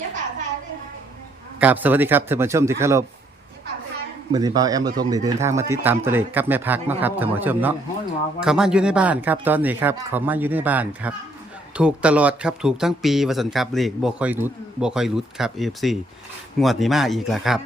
เจ๊ป่าทายเลยกับสวัสดีครับท่านผู้ชมที่เคารพเจ๊ป่าทายมื่อนี้เบาแอมระทงได้เดินทางมาติดตามตัวเลขกับแม่พักเนาะครับท่านผู้ชมเนาะเขามาอยู่ในบ้านครับตอนนี้ครับเขามาอยู่ในบ้านครับ ถูกตลอดครับถูกทั้งปีวาสันครับเลขบ่ค่อยหลุดบ่ค่อยหลุดครับ FC งวดนี้มาอีกแล้วครับ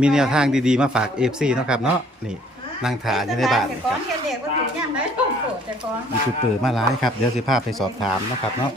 มีแนวทางดีๆมาฝาก FC เนาะครับเนาะนี่นั่งถ่ายอยู่ในบ้านแต่นี่ก้คอรันบเฮ็ดเด็กว่าถือย่ำได้ถูกโกรธแต่ก้อนมีคือเปิดมาหลายครับเดี๋ยวสิพาไปสอบถามเนาะครับเนาะ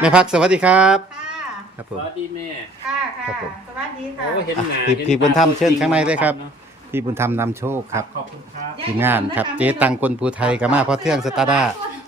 แม่พักสวัสดีครับ ค่ะครับผสม วัสดีแม่ค่ะค่ะครับผม สวัสดีค่ะโอ้เห็นหนาพี่เห็นพี่บุญธรรมตเชิญข้างในเลยครับเนอะพี่บุญธรรมนำโชคครับขอบคุณครับทีมงานครับ เจ๊ตังคนภูไทยกับมาพ่อเทืองสตาร์ดา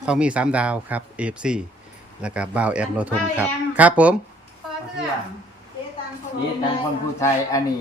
ต้องมีสามดาวครับเอฟซีแล้วก็บ่าวแอมโลทงครับ ครับผมพอเรื่องเจ๊ตังคนนี่ทางคนผู้ไทยอันนี้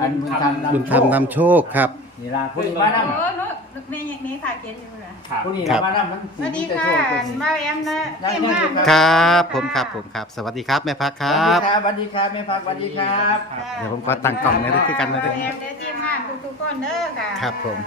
อันบุญธรรมบุญธรรมนำโชคครับ นี่ล่ะผู้นี้มานั่ง โอ้ยนุ๊ก แม่ยังมีค่ะเขียนอยู่เหรอครับผู้นี้ครับ มานั่งมันสวัสดีแต่ค่ะโชคเป็นมาแอมนะเต็มงานครับผมครับผมครับ สวัสดีครับแม่พักคสรัวัสดีบครับสวัสดีครับแม่พักสวัสดีครับเดี๋ยวผมขอตั้งกล่องในด้วยคือกันนะมาเด้อแอมได้ทีมงานทุกๆคนเด้อค่ะครับผม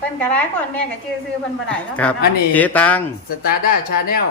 เป็นกระไรคนแม่ก็ชื่อซื้อเพิ่นบ่ได้เนาะครับเาะอันนี้ เจ๊ตัง สตาร์ด้าชาแนล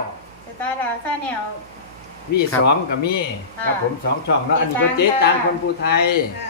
สตาร์ดาวซาแนว วีครับสองกับมีค่ะครับผมสองช่องเนาะอันนี้เจ๊ก็เจ๊ตัตางงคนผู้ไทย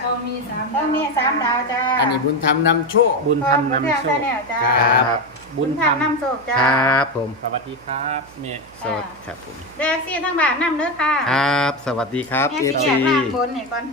ต้องมีสามต้องมีสามดาวจ้าอันนี้บุญธรรมนำโชค บุญธรรมนำโชซาคแนวจ้าครับบุญธรรมนำโชคจ้าครับผม สวัสดีครับแม่สวัสดีครับผมเด็กซี่ทั้งบ้านนำเด้อค่ะครับ สวัสดีครับแม่เอสิฟแยซีกล่างบนนี่ก่อน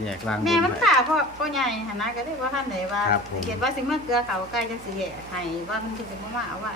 แยกล่างบแม่นมันให้ขาพ่อพ่อใหญ่หั่นนะก็เลยว่าท่านไหนว่าครับผมเห็นว่าสิมาเกลือเขาใกล้จังสิแยกให้ว่ามันสิบ่มาเอาไว้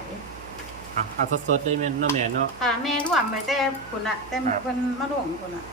อะเอาสดๆได้แม่เนาะแม่เนาะค่ะแม่ร่วมไปแต่พุ่นน่ะแต่เมื่อเพิ่นมาร่วมพุ่นน่ะ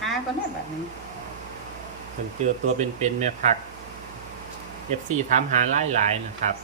หาเพิ่นได้แบบนี้ถึงเจอตัวเป็นๆแม่พัก FC ถามหาหลายหลายๆนะครับ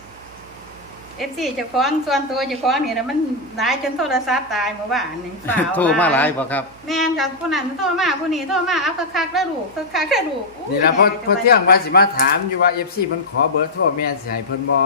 เอฟซีเจ้าของส่วนตัวเจ้าของนี่นะมันหลายจนโทรศัพท์ตายเมื่อวานนี่ฝ่าวโทรมาหลายบ่ครับ แม่นกับผู้นั้นโทรมาผู้นี้โทรมาเอาคักๆแล้วลูกคักๆแล้วลูกอู้นี่ละเพราะแม่เพราะเที่ยงว่าสิมาถามอยู่ว่า FC เพิ่นขอเบอร์โทรแม่สิให้เพิ่นบ่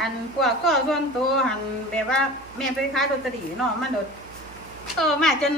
อันพวกก็ส่วนตัวหันแบบว่าแม่ไปขายลอตเตอรี่เนาะมันโดดโทรมาจน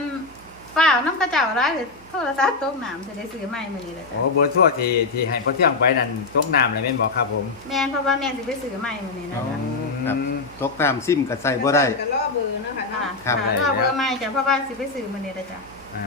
ฝ่าวน้ำกระเจ้าร้ายเลยโทรศัพท์ตกน้ำจะได้ซื้อใหม่มื้อนี้เลยโอ้เบอร์โทรที่ที่ให้เพราะเที่ยงไปนั่นตกน้ำเลยแม่นบ่ครับผมแม่นเพราะว่าแม่สิไปซื้อใหม่มื้อนี้นะจ๊ะครับตกน้ำซิมกับใส่บ่ได้ ก็ล่อเบอร์เนาะค่ะค่ะเนาะ ครับค่ะรอเบอร์ใหม่จ้ะเพราะว่าสิไปซื้อมื้อนี้เลยจ้ะอ่า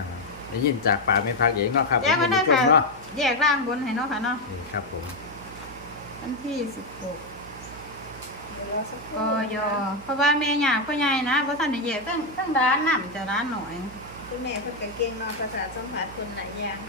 ได้ยินจากปากแม่พักเองเนาะครับแยกกันได้ท่าค่ะผู้ชมเนาะแยกร่างบนให้เนาะค่ะเนาะนี่ครับผมวันที่สิบหก เดี๋ยวรอสักคกรู่ยเพราะว่าแม่หยาพ่อใหญ่นะเพราะท่านได้แยกตั้งตั้งร้านน้ำจะร้านหน่อย คุณแม่เพิ่นก็เก่งเนาะภาษาทสัมผัสคนหลายอย่าง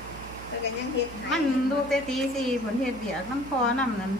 เพิ่นก็ยังเฮ็ดให้มันดูเตตีสี่ผลเฮ็ดเบียกน้ำพอน้ำนั้น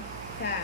ค่ะ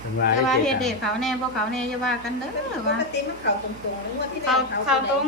เป็นว่าแต่ว่าได้เฮ็ดเจเด็ตกเขาแน่พวกเขาแน่อย่าว่ากันเด้ปอว่ากติมันเข้าตรงๆแล้วงวดที่แล้เขาวเขาตรง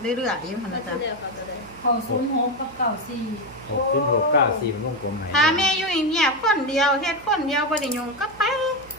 เรื่เรื่อยๆอยู่หั่นอนะยจ๊ะๆเขาจะได้เขาซุ้มโฮมกับเก่าสี่หกศูนย์หกเก้าสี่มันวงกลมให้ถ้าแม่อยู่เงียบๆคนเดียวเฮ็ดคนเดียวบ่ได้ยุ่งกับไป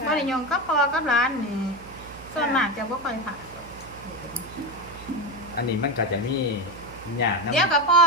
บ่ได้ยุ่งกับพ่อกับหลานนี่ส่วนมากจะบ่ค่อยผ่านอันนี้มันก็จะมีหยาดน้ำเดี๋ยวกับพ่อ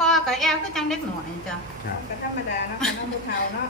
พ่อกับแอลคือจังเด็กหน่อยจ้ะครับก็ธรรมดาเนาะค่ะน้องผู้เฒ่าเนาะ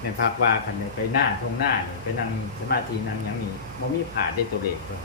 แม่พักว่าคันใดไปหน้าทงหน้านี่ไปนั่งสมาธินั่งหยังนี่บ่มีผ่าได้ตัวเลขตัว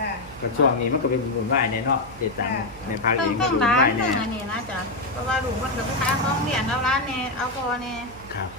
ค่ะก็ช่วงนี้มันก็เป็นบุญไหวแน่เนาะเจตังค่ะแม่พักต้อเองงก็ต้องบุญร้าไหวนแน่ต้องอันนี้นะจ๊ะเพราะว่าลูกมันก็ไปขายของเรียนแล้วร้านแน่เอาพอแน่ครับ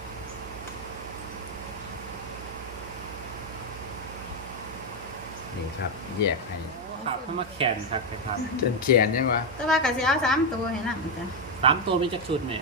นี่ครับ แยกให้ครับเข้ามาแขนครับครับจนเขียนยังวะแต่ว่าก็สิเอาสามตัวให้นำจ้ะสามตัวเป็นจักชุดแม่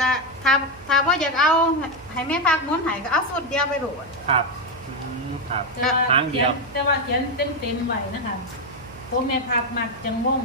ก็ถ้าถ้าว่าอยากเอาให้แม่พักหมุนให้ก็เอาสุดเดียวไปโหลดครับอืมครับ แต่ว่าทางเดีเขียยวนแต่ว่าเขียนเต็มเต็มๆไหวนะคะตัวแม่พักมักจังว่อง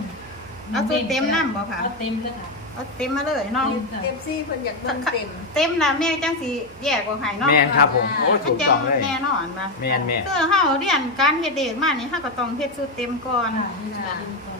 เอาสุดเต็มน้ำบ่ค่ะเอาเต็มเลยค่ะ เอาเต็มมาเลยเนาะเต็มค่ะเต็มซี่เพิ่นอยากเบิ่งเต็มเต็มนะแม่จังสิแยกว่าให้เนาะแมนครับผมโอ้มัถูนกจะต้องเลยแน่นอนป่ะแมนแม่คือเฮาเรียนการเฮ็ดเด็กมานี่เฮาก็ต้องเฮ็ดสุดเต็มก่อนค่ะนี่ค่ะดีก่อน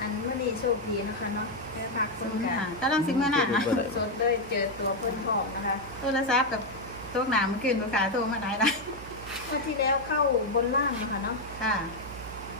อันมื้อนี้โชคดีนะคะเนาะแม่พักสุเพิ่ดนก็ค่ะกำลังสิมื้อนั้นนะสดเลยเจอตัวเพิ่นพร้อมนะคะโทรศัพท์กับตกน้ำเมื่อคืนลูกค้าโทรมาได้ละงวดที่แล้วเข้าบนล่างนะคะเนาะค่ะ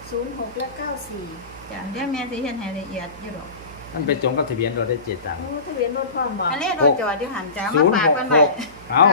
06และ94จ้ะเดี๋ยวแม่สิเฮ็ดให้ละเอียดอยู่ดอก มันเป็นตรงกับทะเบียนรถได้เจตังโอ้ทะเบียนรถพร้อมบ่อันนี้โดนจอดอยู่หันจ้ะศูมานย์ฝากหกเพิ่นหไว้กเอา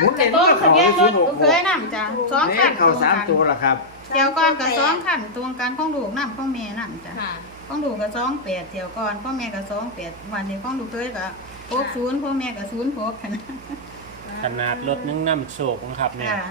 หมุนเห็นต้ก็นเขาทะเบียนรศูถนย์หกลูกหเคกยนํจ้ะสองนี่คันเขาสามตัวละครับ เที่ยวก่อนก็สองคันตรงกันของลูกนํของแม่นํจ้ะค่ะ ของลูกก็สองแปดเที่ยวก่อนของแม่ก็สองแปดวันนี้ของลูกเคยก็หกศูนย์ของแม่ก็ศูนย์หกค่ะนะขนาดรถนึ่งน้ำโชคนะครับแม่ค่ะ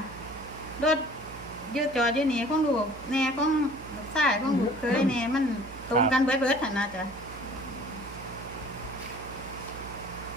รถยืดจอดอยู่นี่ของลูกแน่ของสายของลูกเคยแน่มันตรงกันเบิดๆหั่นนะจ้ะ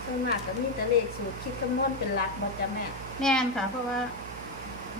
ส่วนมากก็มีแต่เลขสูตรคิดคำนวณเป็นหลักบ่จ้ะแม่ แม่นค่ะ เพราะว่า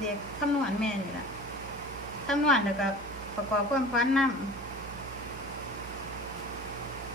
เด็กคำนวณแม่นี่ล่ะคำนวณแล้วก็ประกอบความฝันนำ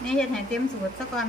นี่เฮ็ดให้เต็มสูตรซะก่อน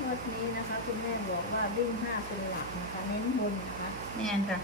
งวดนี้นะคะคุณแม่บอกว่าวิ่งห้าเป็นหลักนะคะเน้นบนนะคะแม่นค่ะ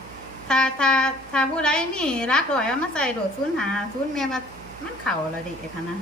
ถ้าถ้าถ้าผู้ใดมีรักร้อยเอามาใส่โดดศูนย์หาศูนย์แม่ว่ามันเข่าละดิค่ะนะ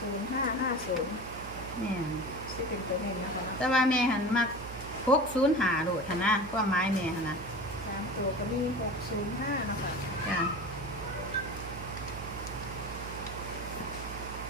ศูนย์ห้าห้าศูนย์แม่น ที่เป็นตัวเน้นนะคะแต่ว่าแม่หันมาพกศูนย์หาโดดค่ะนะความหมายแม่หันนะสามตัวก็มีหกศูนย์ห้านะคะจ้ะ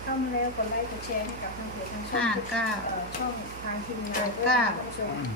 เข้ามาแล้วกดไลค์กดแชร์ให้กับทางเพจทางช่อห้างเก้า เอ่อช่องทางทีมงานเก้าด้วยนะคะ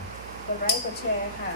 กดไลค์กดแชร์ค่ะ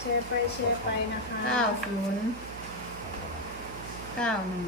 แชร์ไปแชร์ไปนะคะ เก้าศูนย์เก้าหนึ่ง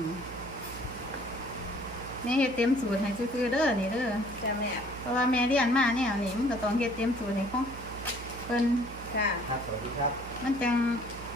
แม่เฮ็ดเต็มสูตรให้ซื่อๆเด้อนี่เด้อจ้ะแม่เพราะว่าแม่เรียนมาแนวนี้มันก็ต้องเฮ็ดเต็มสูตรให้ของเพิ่นค่ะครับสวัสดีครับมันจัง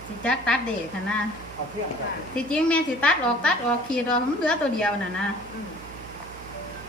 สิจักตัดเด็กค่ะนะเอาเครื่องครัค่ะบที่จริงแม่สิตัดออกตัดออกขีดออกมันเหลือตัวเดียวน่ะนะอืม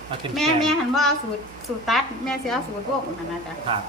เอาเต็มแม่แขนแม่หันบ่เอาสูตรสูตรตัด แม่สิเอาสูตรวงนั่นนะจ๊ะครับ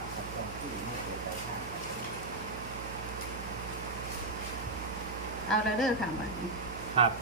เอาแล้วเด้อค่ะบัดนี้ครับ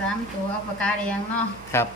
สามตัวเอาปากกาแดงเนาะครับ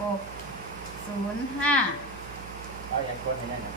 หกศูนย์ห้าเอาอย่างคนนี้นะ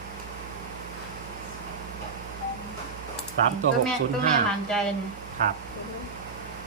สามตัวหกแม่ศูนย์ตัวแม่ห้ามั่นใจนี่ครับ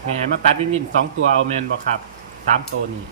แม่มาตัดวินวินสองตัวเอาแมนบ่ครับสามตัวนี่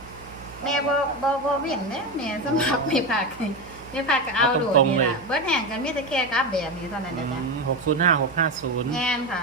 แม่บ่บ่บ่เว้นเด้แม่สำหรับแม่ผักนี่แม่ผักก็เอาเอาโดดตรงๆนี่เลยล่ะเบิดแห้งกันมีแต่แค่กราบแบบนี้เท่านั้นนะจ๊ะหกศูนย์ห้าหกห้าศูนย์แม่นค่ะ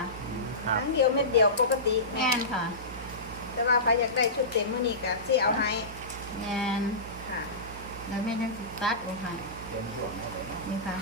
ครับ ครั้งเดียวเม็ดเดียวปกติแม่นค่ะ แต่ว่าใครอยากได้ชุดเต็มมื้อนี้ก็สิเอาให้แม่นค่ะแล้วแม่จังสิตัดออกให้เดี๋ยวมีส่วนให้เลยเนาะนี่ค่ะ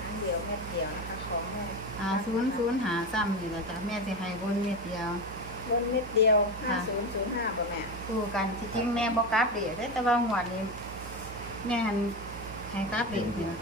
ครั้งเดียวเม็ดเดียวนะคะของแม่อ่าศูนย์ศูนย์หาซ้ำนี่ล่ะจ้ะแม่สิให้บนเม็ดเดียวบนเม็ดเดียวค่ะ5005บ่แม่คู่กันที่จริงแม่บ่กราบเด็กเด้แต่ว่าหัวดนี้แม่หันให้กราบเด็กนี่ล่ะ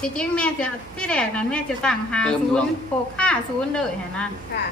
ที่จริงแม่จะที่แรกนั้นแม่จะสั่งหาศูนย์หกห้าศูนย์เลยเห็นนะค่ะ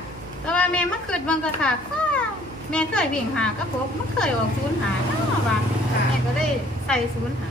แต่ว่าแม่มาคืดเบังกระถากว้าวแม่เคยวิ่งหากระปกมันเคยออกศูนย์หาเนาะว่าค่ะแม่ก็ได้ใส่ศูนย์หา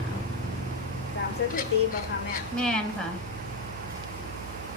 ตามสถิติบ่ค่ะแม่แม่นค่ะ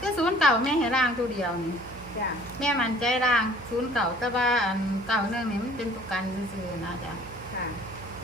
คือศูนย์เก่าแม่ให้ร่างตัวเดียวนี่จ้ะแม่มันใจร่างศูนย์เก่าแต่ว่าอันเก่าเนื่องนี่มันเป็นตัวกันซื่อๆนะจ๊ะค่ะ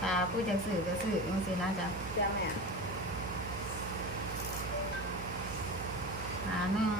ถ้าผู้จะสื่อก็สื่อจังซี่นะจ๊ะจ้ะแม่หาหนึ่ง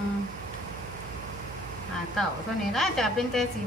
หาเก่าตัวนี้น่าจะเป็นแต่สิ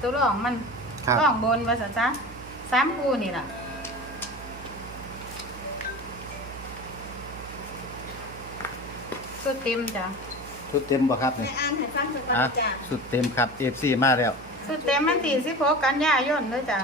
ตัวรองมันครับ รองบนว่าซะจ๊ะสามคู่นี่ล่ะสุดเต็มจ้ะชุดเต็มบ่ครับแม่เนี่ยอ่านให้ฟังสักวันอะจ้ะชุดเต็มครับ FC มาแล้ว สุดเต็มมันตีสิบหกกันยายนเลยจ้ะ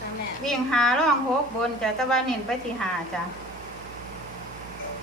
จ้ะแม่วิ่งหาร่องหกบนจ้ะแตะวันเน้นไปที่หาจ้ะ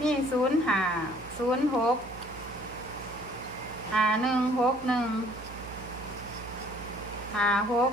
มีศูนย์หาศูนย์หก หาหนึ่งหกหนึ่งหาหก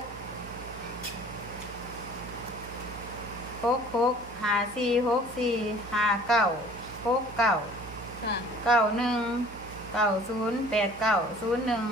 หกหกหาสี่หกสี่หาเก้าหกเก้าค่ะ เก้าหนึ่งเก้าศูนย์แปดเก้าศูนย์หนึ่ง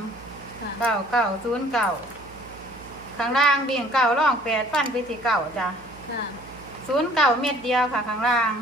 ค่ะ เก้าเก้าศูนย์เก้าข้างล่างเบี่ยงเก้าร่องแปดฟันไปที่เก้าจ้ะค่ะ ศูนย์เก้าเม็ดเดียวค่ะ ข้างล่าง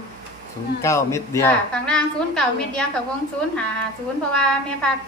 09เม็ดเดียว ค่ะข้างล่างศูนย์เก้าเม็ดเดียวกับวงศูนย์หาศูนย์เพราะว่าแม่พัก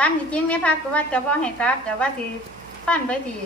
ตามจริงๆแม่พักก็ว่าจะบ่ให้ครับแต่ว่าสิฟันไปที่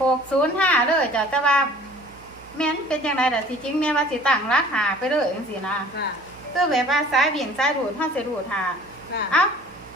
หกศูนย์ห้าเลยจ้ะแต่ว่า แม่นเป็นยังไงล่ะที่จริงแม่ว่าสิตั้งราคาไปเลยจังซี่นะค่ะ คือแบบว่าสายเบี่ยงสายดูดเฮาสิดูดหาค่ะเอ้า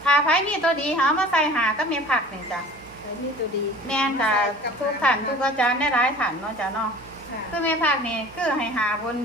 ถ้าไผมีตัวดีหามาใส่หาก็มีผักนี่จ้ะแล้วนี่ตัวดีแม่นค่ะทุกท่านทุกอาจารย์ได้หลายท่านเนาะจ้ะเนาะ ค่ะ คือแม่ผักนี่คือให้หาบน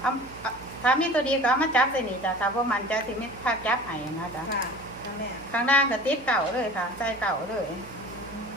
เอาเอา ถ้ามีตัวดีก็เอามาจับใส่นี่จ้ะถ้าบ่มันใจะสิมีผักจับให้นะจ้ะค่ะค่ะแม่ข้างล่างก็ติดเก่าเลยค่ะ ใส่เก่าเลย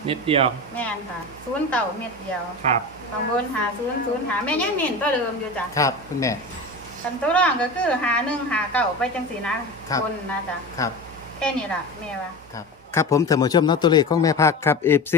นิดเดียวแม่นค่ะศูนย์เก่าเม็ดเดียวครับ ข้างบนหาศูนย์ศูนย์หาแม่ยังเน้นตัวเดิมอยู่จ้ะครับคุณแม่กันตัวรองก็คือหาหนึ่งหาเก่าไปจังสีนะครับบนนะจ้ะครับ แค่นี้ล่ะแม่ว่า ครับครับผมท่านผู้ชมนักตัวเลขของแม่พักครับ FC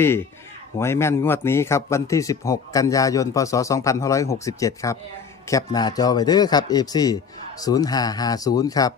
หวยแม่นงวดนี้ครับ วันที่ 16 กันยายน พศ 2567 ครับ แคปหน้าจอไว้เด้อครับ FC 0550 ครับ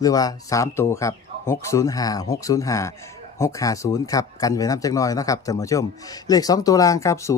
หรือว่า 3 ตัวครับ 605 605 650ครับ กันไว้น้ำจักหน่อยนะครับท่านผู้ชม เลข 2 ตัวรางครับ 09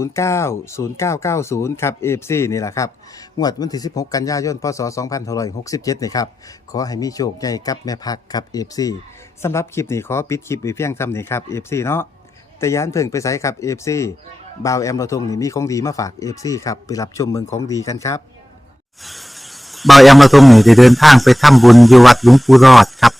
0990 ครับ FC นี่แหละครับงวดวันที่ 16 กันยายน พศ 2567 นี่ครับ ขอให้มีโชคใหญ่กับแม่พักครับ FC สำหรับคลิปนี้ขอปิดคลิปไว้เพียงเท่านี้ครับ FC เนาะแต่ยานเพิ่งไปใส่ครับ FC บ่าวแอมเราทงนี่มีของดีมาฝาก FC ครับ ไปรับชมเมืองของดีกันครับ บ่าวแอมเราทงนี่ได้เดินทางไปทำบุญอยู่วัดหลวงปู่รอดครับ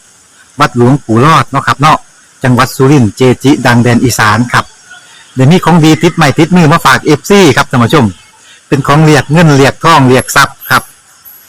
วัดหลวงปู่รอดเนาะครับเนาะจังหวัดสุรินทร์เจจิ ดังแดนอีสานครับเดี๋ยวนี้ของดีติดใหม่ติดมือมาฝาก FC ครับท่านผู้ชม เป็นของเรียกเงินเรียกทองเรียกทรัพย์ครับ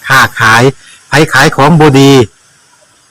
ค้าขายไผขายของบดี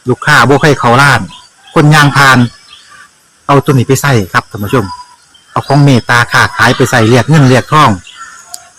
ลูกค้าโบใครเขาล้าน คนยางพาน เอาตัวนี้ไปใส่ครับท่านผู้ชม เอาของเมตตาค้าขายไปใส่เรียกเงินเรียกทอง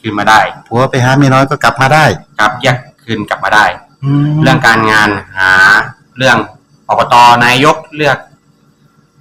คืนมาได้ผัวไปหาเมียน้อยก็กลับมาได้กลับแยกคืนกลับมาได้แล้เรื่วองการงานหาเรื่องอบตนายกเลือก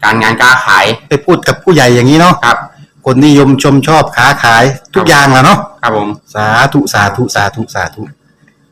การงานการขายไปพูดกับผู้ใหญ่อย่างนี้เนาะครับ คนนิยมชมชอบค้าขายทุกอย่างแหล้วเนาะครับผมสาธุสาธุสาธุสาธุ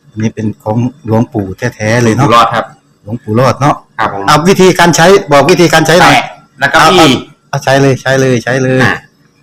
อันนี้เป็นของหลวงปู่แท้ๆเลยอยู่เนาะรอดครับ หลวงปู่รอดเนาะครับผมเอาวิธีการใช้บอกวิธีการใช้หน่อย แตะแล้วก็บี้เอาใช้เลยใช้เลยใช้เลย อะ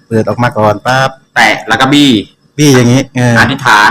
เปิดออกมาก่อนปั๊บแตะแล้วก็บี้ พี่อย่างนี้เอออธิษฐาน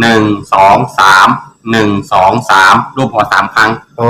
หนึ่งสองสามหนึ่งสองสามรูปหัวสามครั้งโอ้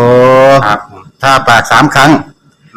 ครับผมถ้าปากสามครั้ง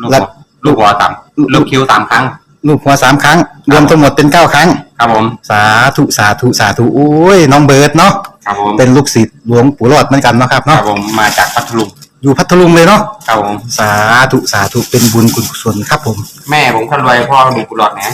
ลูกแล้หัววลูกหัวสามลูกคิ้วสามครั้ง ลูกหัวสามครั้ง รวมทั้งหมดเป็นเก้าครั้ง ครับผม สาธุสาธุสาธุโอ้ยน้องเบิร์ดเนาะครับผมเป็นลูกศิษย์หลวงปู่รอดเหมือนกันเนาะครับครัเนาะบผมมาจากพัทลุงอยู่พัทลุงเลยเนาะครับผมสาธุสาธุเป็นบุญกุศลครับผม แม่ผมคนรวยพ่อมีกุหลาบนะ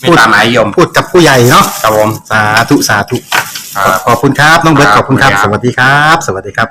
สวิไม่ตามหมายยมพูดกับผู้ใหญ่เนาะครับผมสาธุสาธุครับขอบคุณครับน้องเบิร์ตคขรับอบคุณครับขอบสคุณครับวัสดีครับ สวัสดีครับ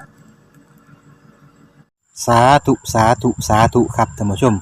สาธุสาธุสาธุครับท่านผู้ชม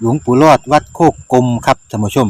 หลวงปู่รอดวัดโคกกลมครับท่านผู้ชม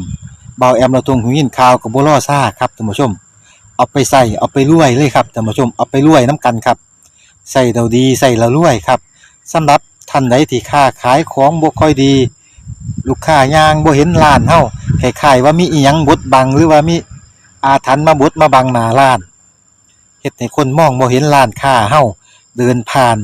เบาแอมเราตรงหูยินข่าวกับบัวล่อซ่าครับท่านผู้ชม เอาไปใส่เอาไปรวยเลยครับท่านผู้ชมเอาไปรวยน้ำกันครับใส่เราดีใส่เรารวยครับสำหรับท่านใดที่ค้าขายของบ่ค่อยดี ลูกค้ายางบ่เห็นร้านเฮาคล้ายๆว่ามีอีหยังบดบังหรือว่ามีอาถรรพ์มาบดมาบังหน้าร้านเฮ็ดให้คนมองบ่เห็นร้านค้าเฮาเดินผ่าน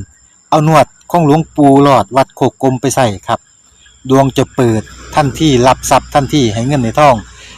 เอานวดของหลวงปู่หลอดวัดโคกกลมไปใส่ครับ ดวงจะเปิดทันที่รับทรัพย์ทันที่ให้เงินในท้อง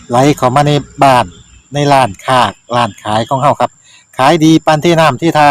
ไหลเข้ามาในบ้านในร้านค้าร้านขายของเฮาครับ ขายดีปานที่น้ำที่ทา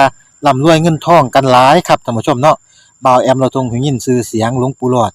ร่ำรวยเงินทองกันหลายครับท่านผู้ชมเนาะบ่าวแอมเราทรงหูยินชื่อเสียงหลวงปู่หลอด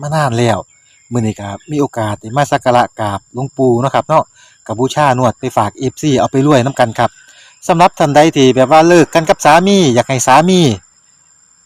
มานานแล้วมื้อนี้ก็มีโอกาสได้มาสักการะกราบหลวงปู่เนาะครับเนาะกับบูชานวดไปฝาก FC เอาไปรวยน้ำกันครับสำหรับท่านใดที่แบบว่าเลิกกันกับสามี อยากให้สามี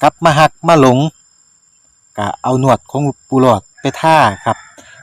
กลับมาหักมาหลงก็เอาหนวดของปูหลอดไปท่าครับ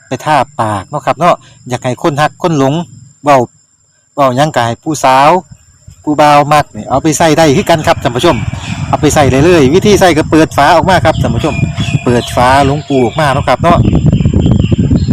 ไปท่าปากเนาะครับเนาะอยากให้คนหักคนหลงเบาเบายังกายผู้สาว ผู้บ่าวมากนี่เอาไปใส่ได้คือกันครับท่านผู้ชม เอาไปใส่เลยเลย วิธีใส่ก็เปิดฝาออกมาครับท่านผู้ชม เปิดฝาหลวงปูออกมาเนาะครับเนาะ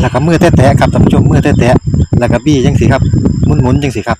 แล้วก็มือแตะๆครับท่านผู้ชมมือแตะๆแล้วก็บี้จังสิครับหมุนๆจังสิครับ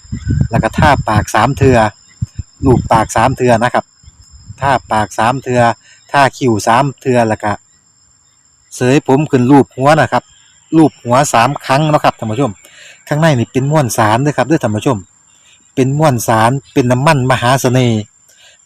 แล้วก็ท่าปากสามเทือลูบปากสามเทือนะครับท่าปากสามเทือท่าคิ้วสามเทือแล้วก็เสยผมขึ้นรูปหัวนะครับรูปหัวสามครั้งเนาะครับท่านผู้ชม ข้างในนี่เป็นม้วนสารด้วยครับด้วยท่านผู้ชม เป็นม้วนสารเป็นน้ำมันมหาเสน่ห์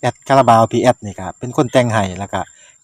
แอดคาราบาวพีแอดนี่ครับเป็นคนแต่งให้แล้วก็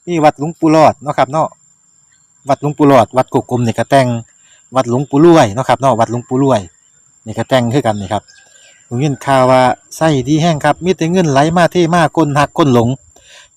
มีวัดหลวงปู่รอดเนาะครับเนาะวัดหลวงปู่รอด วัดกกกลมนี่ก็แต่งวัดหลวงปู่รวยเนาะครับเนาะวัดหลวงปู่รวยนี่ก็แต่งคือกันนี่ครับผมยินข่าวว่าไส้ดีแห้งครับมีแต่เงินไหลมาเทมาคนหักคนหลง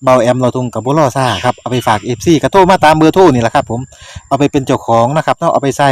เบาแอมเราทงกับบ่รอซ่าครับเอาไปฝาก FC ก็โทรมาตามเบอร์โทรนี่แหละครับ ผมเอาไปเป็นเจ้าของนะครับเนาะเอาไปใส่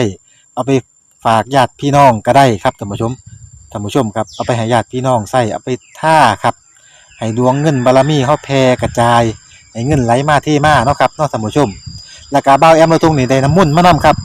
เอาไปฝากญาติพี่น้องก็ได้ครับท่านผู้ชมท่านผู้ชมครับเอาไปให้ญาติพี่น้องใส่เอาไปท่าครับ ให้ดวงเงินบารมีเฮาแผ่กระจายให้เงินไหลมาเทมาเนาะครับเนาะท่านผู้ชมแล้วก็บ่าแอมเราตรงนี้ได้น้ำมุ่นมานํครับ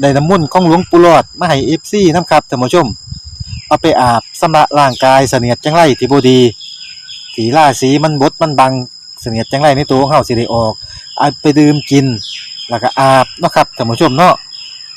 ได้น้ำมุ่นของหลวงปู่หลอดมาให้ FC นํครับท่านผู้ชม เอาไปอาบสำระร่างกายเสนียดจังไรที่บดีที่าศีมันบดมันบังเสนียดจังไรในตัวของเฮาสิได้ออกเอาไปดื่มกินแล้วก็อาบเนาะครับท่านผู้ชมเนาะ